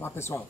Olá pessoal,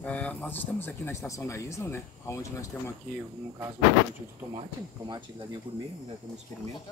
uh, nós estamos aqui na estação da Isla, né? Onde nós temos aqui, no caso, o plantio de tomate, tomate da linha gourmet, já temos experimento.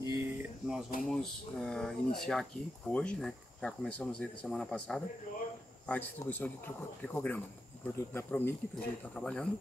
E nós vamos uh, iniciar aqui hoje, né? Já começamos desde a semana passada, a distribuição de tricograma, um produto da Promip que a gente está trabalhando.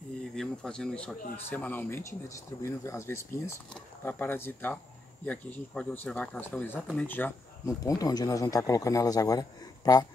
E viemos fazendo isso aqui semanalmente, né? distribuindo as vespinhas para parasitar. E aqui a gente pode observar que elas estão exatamente já no ponto onde nós vamos estar colocando elas agora para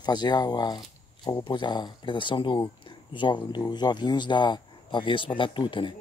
fazer a, a, a predação do, dos, dos, ovinhos da, da vespa da tuta. Né?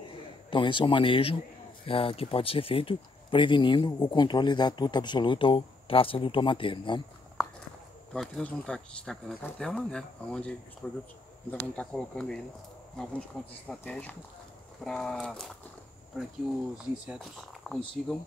Então esse é um manejo é, que pode ser feito prevenindo o controle da tuta absoluta ou traça do tomateiro. Né? Então aqui nós vamos estar destacando a cartela, né? onde os produtos ainda vamos estar colocando ele em alguns pontos estratégicos para que os insetos consigam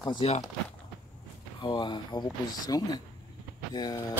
fazer a, a, a oposição, né? É,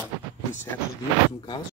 insetos vivos no caso,